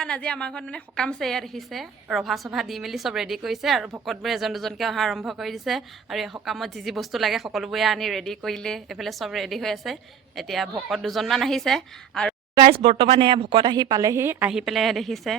আজি আমাৰ ঘৰত মানে সকাম এয়া দেখিছে ৰভা চভা দি মেলি চব ৰেডি কৰিছে আৰু ভকতবোৰে এজন দুজনকৈ অহা আৰম্ভ কৰি দিছে। আৰু এই সকামত যি যি বস্তু লাগে সকলোবোৰে আনি ৰেডি কৰিলে, এইফালে চব ৰেডি হৈ আছে। এতিয়া ভকত দুজনমান আহিছে আৰু গাইজ বৰ্তমান এয়া ভকত আহি পালেহি, আহি পেলাই দেখিছে,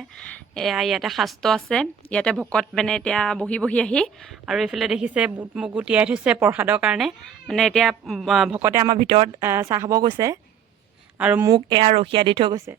এয়া ইয়াতে শাস্ত্ৰ আছে। ইয়াতে ভকত মানে এতিয়া বহি বহি আহি আৰু এইফালে দেখিছে বুট মগু তিয়াই থৈছে প্ৰসাদৰ কাৰণে। মানে এতিয়া ভকতে আমাৰ ভিতৰত চাহ খাব গৈছে। আৰু মোক এয়া ৰখীয়া দি থৈ গৈছে।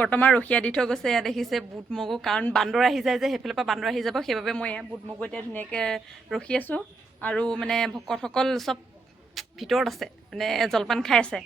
বৰ্তমান ৰখীয়া দি থৈ গৈছে এয়া দেখিছে বুট মগু। কাৰণ বান্দৰ আহি যায় যে সেইফালৰ পৰা বান্দৰ আহি যাব সেইবাবে মই এয়া বুট মগু এতিয়া ধুনীয়াকৈ ৰখি আছোঁ। আৰু মানে ভকতসকল চব ভিতৰত আছে মানে জলপান খাই আছে।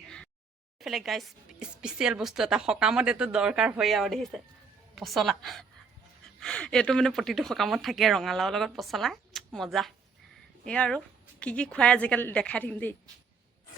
এইফালে গাইজ স্পেচিয়েল বস্তু এটা সকামত এইটো দৰকাৰ হয় আৰু দেখিছে পচলা। এইটো মানে প্ৰতিটো সকামত থাকে ৰঙালাওৰ লগত পচলা মজা। এয়া আৰু কি কি খুৱাই আজিকালি দেখাই থাকিম দেই।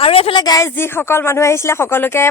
আৰু এইফালে গাই যিসকল মানুহ আহিছিলে সকলোকে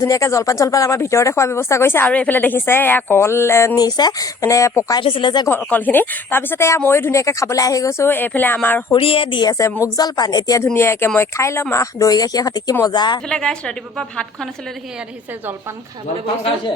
ধুনীয়াকে জলপান চলপান আমাৰ ভিতৰতে খোৱাৰ ব্যৱস্থা কৰিছে আৰু এইফালে দেখিছে এয়া কল নিছে মানে পকাই থৈছিলে যে কলখিনি। তাৰপিছতে এয়া ময়ো ধুনীয়াকে খাবলৈ আহি গৈছো। এইফালে আমাৰ খুৰীয়ে দি আছে মোক জলপান। এতিয়া ধুনীয়াকে মই খাই ল'ম আহ দৈ গাখীৰ সৈতে কি মজা। এইফালে গাইছ ৰাতিপুৱাৰ পৰা ভাত খোৱা নাছিলে দেখি এয়া দেখিছে জলপান খাবলৈ গৈছে।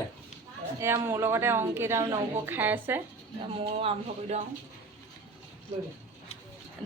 এয়া মোৰ লগতে অংকিত আৰু নবৌ খাই আছে। ময়ো আৰম্ভ কৰি দিওঁ।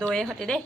দৈয়ে সৈতে দেই।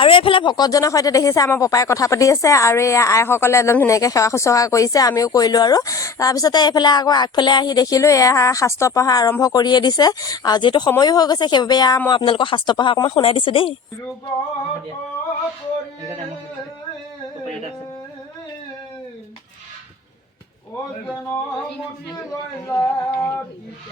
আৰু এইফালে ভকতজনৰ সৈতে দেখিছে, আমাৰ পপাই কথা পাতি আছে আৰু এয়া আইসকলে একদম ধুনীয়াকে সেৱা শুশ্ৰূষা কৰিছে, আমিও কৰিলো আৰু। তাৰপিছতে এইফালে আকৌ আগফালে আহি দেখিলো, এয়া শাস্ত্ৰ পঢ়া আৰম্ভ কৰিয়ে দিছে। আৰু যিহেতু সময়ো হৈ গৈছে, সেইবাবে এয়া মই আপোনালোকক শাস্ত্ৰ পঢ়া অকণমান শুনাই দিছো দেই।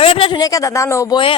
আৰু এইফালে ধুনীয়াকে দাদা নবৌয়ে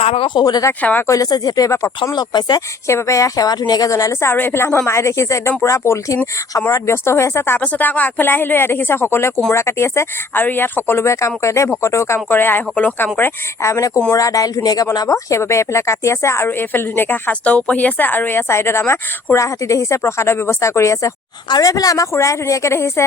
বাৰ ভাগৰ শহুৰ দাদাক সেৱা কৰি লৈছে যিহেতু এইবাৰ প্ৰথম লগ পাইছে সেইবাবে এয়া সেৱা ধুনীয়াকে জনাই লৈছে। আৰু এইফালে আমাৰ মায়ে দেখিছে একদম পুৰা পলিথিন সামৰাত ব্যস্ত হৈ আছে। তাৰপাছতে আকৌ আগফালে আহিলো ইয়াত দেখিছে সকলোৱে কোমোৰা কাটি আছে। আৰু ইয়াত সকলোবোৰে কাম কৰে দেই ভকতেও কাম কৰে আইসকলেও কাম কৰে। মানে কোমোৰা দাইল ধুনীয়াকে বনাব সেইবাবে এইফালে কাটি আছে। আৰু এইফালে ধুনীয়াকে শাস্ত্ৰও পঢ়ি আছে। আৰু এয়া চাইডত আমাৰ খুৰাহাতী দেখিছে প্ৰসাদৰ ব্যৱস্থা কৰি আছে। আৰু এইফালে আমাৰ খুৰাই ধুনীয়াকে দেখিছে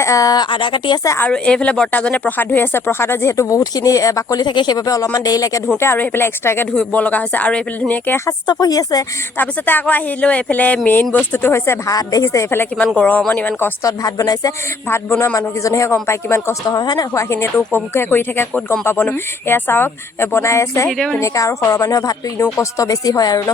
আদা কাটি আছে। আৰু এইফালে বৰ্তাজনে প্ৰসাদ ধুই আছে। প্ৰসাদৰ যিহেতু বহুতখিনি বাকলি থাকে সেইবাবে অলপমান দেৰি লাগে ধুওঁতে আৰু এইফালে এক্সট্ৰাকে ধুব লগা হৈছে আৰু এইফালে ধুনীয়াকে শাস্ত্ৰ পঢ়ি আছে। তাৰপিছতে আকৌ আহিলো এইফালে মেইন বস্তুটো হৈছে ভাত। দেখিছে এইফালে কিমান গৰমত ইমান কষ্টত ভাত বনাইছে। ভাত বনোৱা মানুহকেইজনেহে গম পায় কিমান কষ্ট হয় হয় না? খোৱাখিনিয়েতো উপভোগহে কৰি থাকে ক'ত গম পাবনো এয়া চাওক বনাই আছে। ধুনীয়াকে আৰু সৰহ মানুহৰ ভাতটো এনেও কষ্ট বেছি হয় আৰু ন?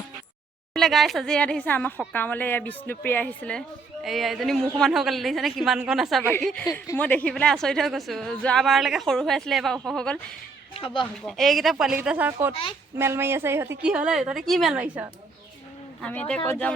এইফালে গাইছ আজি ইয়াত দেখিছে আমাৰ সকামলৈ এয়া বিষ্ণুপ্ৰিয়া আহিছিলে। এই এজনী মুখ মানুহসকল দেখিছেনে কিমান কণ আছে বাকী? মই দেখি পেলাই আচৰিত হৈ গৈছোঁ। যোৱাবাৰলৈকে সৰু হৈ আছিলে এইবাৰ ওখ হৈ গ'ল। হ'ব হ'ব এইকেইটা পোৱালিকেইটা চা ক'ত মেল মাৰি আছে ইহঁতি? কি হ'ল? তহঁতে কি মেল মাৰিছ? আমি এতিয়া ক'ত যাম?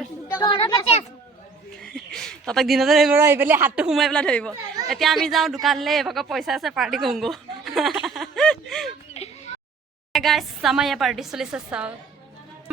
তহঁতক দিনতে ধৰিব ৰ, এইবেলি হাতটো সোমাই পেলাই ধৰিব। এতিয়া আমি যাওঁ দোকানলৈ এভাগৰ পইচা আছে, পাৰ্টি কৰোঁগৈ। গাইছ আমাৰ ইয়াৰ পাৰ্টি চলিছে চাওঁ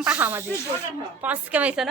পাহাম আজি। পাঁচকৈ মাৰিছে ন?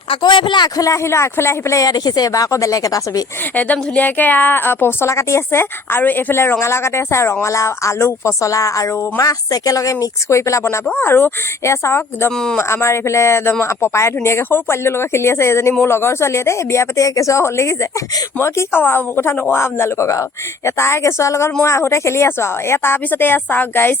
আকৌ এইফালে আগফালে আহিলো আগফালে আহি পেলাই এয়া দেখিছে এইবাৰ আকৌ বেলেগ এটা ছবি। একদম ধুনীয়াকে এয়া পচলা কাটি আছে আৰু এইফালে ৰঙালাও কাটি আছে ৰঙালাও আলু পচলা আৰু মাছ একেলগে মিক্স কৰি পেলাই বনাব আৰু এয়া চাওক একদম আমাৰ এইফালে একদম পপাই ধুনীয়াকে সৰু পোৱালিটোৰ লগত খেলি আছে এজনী মোৰ লগৰ ছোৱালীয়ে দেই বিয়া পাতি কেঁচুৱা হ'ল দেখিছে মই কি কওঁ আৰু মোৰ কথা নকওঁ আপোনালোকক আৰু। এ তাই কেঁচুৱাৰ লগত মই আহোঁতে খেলি আছো আৰু। এয়া তাৰপিছতে এয়া চাওক গাইছ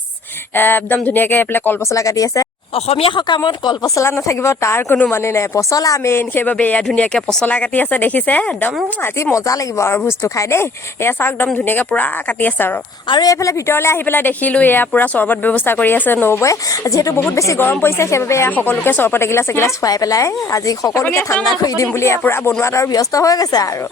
একদম ধুনীয়াকে এইফালে কল পচলা কাটি আছে। অসমীয়া সকামত কল পচলা নাথাকিব তাৰ কোনো মানে নাই। পচলা মেইন সেইবাবে এয়া ধুনীয়াকে পচলা কাটি আছে দেখিছে? একদম আজি মজা লাগিব আৰু ভোজটো খাই দেই। এয়া চাওক একদম ধুনীয়াকে পুৰা কাটি আছে আৰু। আৰু এইফালে ভিতৰলৈ আহি পেলাই দেখিলো এয়া পুৰা চৰ্বত ব্যৱস্থা কৰি আছে নবৌয়ে যিহেতু বহুত বেছি গৰম পৰিছে সেইবাবে এয়া সকলোকে চৰ্বত এগিলাচ এগিলাচ খুৱাই পেলাই আজি সকলোকে ঠাণ্ডা কৰি দিম বুলি এয়া পুৰা বনোৱাত আৰু ব্যস্ত হৈ গৈছে আৰু।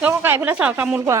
তই ককা এইফালে চাওঁ তামোল খোৱা।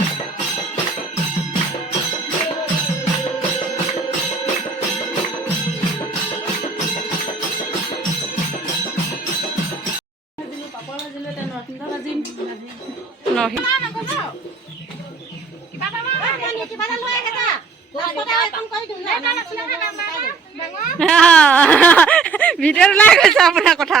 ভিডিঅ'ত ওলাই গৈছে আপোনাৰ কথা।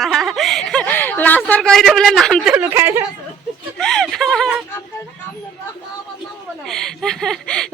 লাষ্টত কৈ দিওঁ বোলে নামটো লুকাই দিওঁ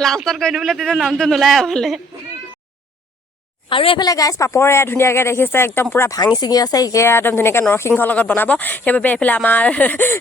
লাষ্টত কৈ দিওঁ বোলে তেতিয়া নামটো নোলাই বোলে আৰু এইফালে গাইজ পাপৰ এয়া ধুনীয়াকৈ দেখিছে একদম পূৰা ভাঙি ছিঙি আছে। ইকে একদম ধুনীয়াকৈ নৰসিংহৰ লগত বনাব। সেইবাবে এইফালে আমাৰ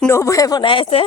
নবৌয়ে বনাই আছে।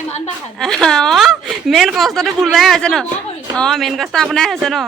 ইমান বাহাল অঁ মেইন কষ্টটো বুলবাই হৈছে ন অঁ মেইন কষ্ট আপোনাৰ হৈছে ন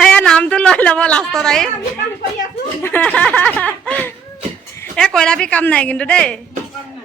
এয়া নামটো লৈ ল'ব লাষ্টত আহি এই কয়লাবী কাম নাই কিন্তু দেই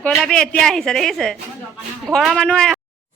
কয়লাবী এতিয়া আহিছে দেখিছে ঘৰৰ মানুহ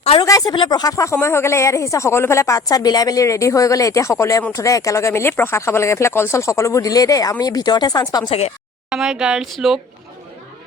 আৰু গাইছ এইফালে প্ৰসাদ খোৱাৰ সময় হৈ গ'লে এয়া দেখিছে সকলোফালে পাত চাত বিলাই মেলি ৰেডি হৈ গ'লে এতিয়া সকলোৱে মুঠতে একেলগে মিলি প্ৰসাদ খাব লাগে। এইফালে কল চল সকলোবোৰ দিলেই দেই। আমি ভিতৰতহে চান্স পাম চাগে। আমাৰ গাৰ্লছ লোক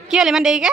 কি হ'ল ইমান দেৰিকে?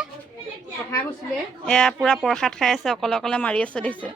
এয়া পূৰা প্ৰসাদ খাই আছে অকলে অকলে মাৰি আছে দেখিছে।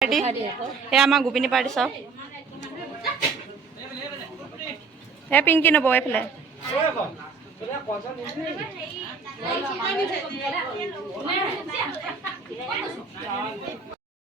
পাৰ্টি এয়া আমাৰ গোপিনী পাৰ্টি চাওক এয়া পিংকি নব এইফালে।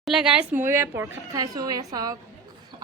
এইফালে গাইছ ময়ো প্ৰসাদ খাইছোঁ এয়া চাওক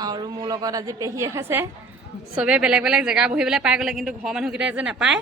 আৰু মোৰ লগত আজি পেহীয়ে খাইছে চবেই বেলেগ বেলেগ জেগা বহিবলৈ পাই গ'লে কিন্তু ঘৰৰ মানুহকেইটাই যে নাপায়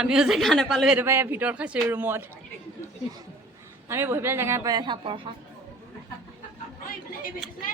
আমিও জেগা নাপালোঁ সেইটো পাই ভিতৰত খাইছোঁ এই ৰুমত। আমি বহিবলৈ জেগা নাপাই খা প্ৰসাদ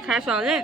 খাইছোঁ আৰু দেই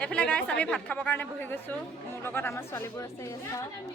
এইফালে গাইছ আমি ভাত খাবৰ কাৰণে বহি গৈছোঁ। মোৰ লগত আমাৰ ছোৱালীবোৰ আছে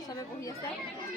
চবে বহি আছে।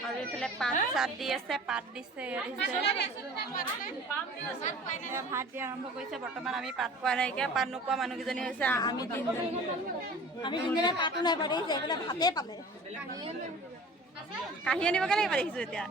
আৰু এইফালে পাত চাত দি আছে পাত দিছে ভাত দিয়া আৰম্ভ কৰিছে বৰ্তমান আমি পাত পোৱা নাইকিয়া পাত নোপোৱা মানুহকেইজনী হৈছে আমি তিনিজনী। আমি তিনিজনে পাতো নাই পোৱা দেখিছে এইফালে ভাতেই পালে। কাঁহী আনিবগে লাগিব দেখিছোঁ এতিয়া।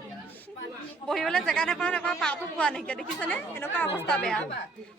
বহিবলৈ জেগা নাপাওঁ নাপাওঁ পাতো পোৱা নাইকিয়া দেখিছেনে? এনেকুৱা অৱস্থা বেয়া।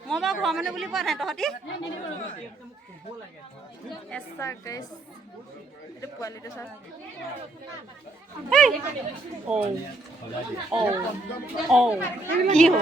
মই বাৰু ঘৰৰ মানুহ বুলি পোৱা নাই তহঁতি? essa guys এটা কোয়ালিটি স্যার এই ও ও ও কি হো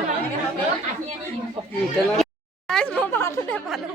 গাইস মো ভালো নে ভালো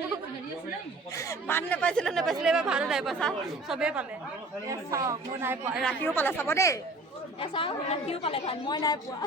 মাননে পাইছিলো নে পাইছিলো এবার ভালো নাই পাছা সবে পালে এসা মো নাই রাখিও পালে চাব দেই এসা ৰাখিও পালে ভাত মই নাই পোৱা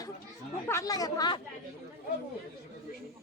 মোক ভাত লাগে ভাত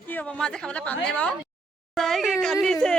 কি হ'ব মই আজি খাবলৈ পামনে বাৰু কান্দিছে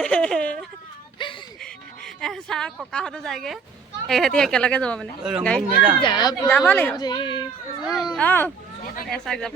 এ চাহ ককাহঁতো যায়গে। এহেঁতি একেলগে যাব মানে। যাব লাগিব। অঁ এচাক যাব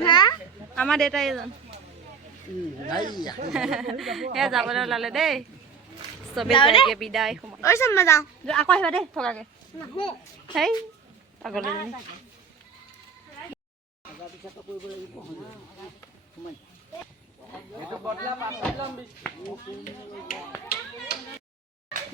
আমাৰ দেউতাই এজন। এয়া যাবলৈ ওলালে দেই। চবেই যায়গে বিদায় চাম্মা আকৌ আহিবা দেই থকাকে। হেই আগলৈ যাবি।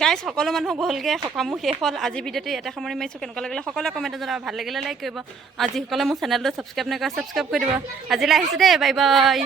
গাইজ সকলো মানুহ গ'লগৈ সকামো শেষ হ'ল। আজি ভিডিঅ'টো ইয়াতে সামৰি মাৰিছোঁ। কেনেকুৱা লাগিলে সকলোৱে কমেণ্টত জনাব। ভাল লাগিলে লাইক কৰিব। আৰু যিসকলে মোৰ চেনেলটো ছাবস্ক্ৰাইব নকৰে ছাবস্ক্ৰাইব কৰি দিব। আজিলৈ আহিছোঁ দেই বাই বাই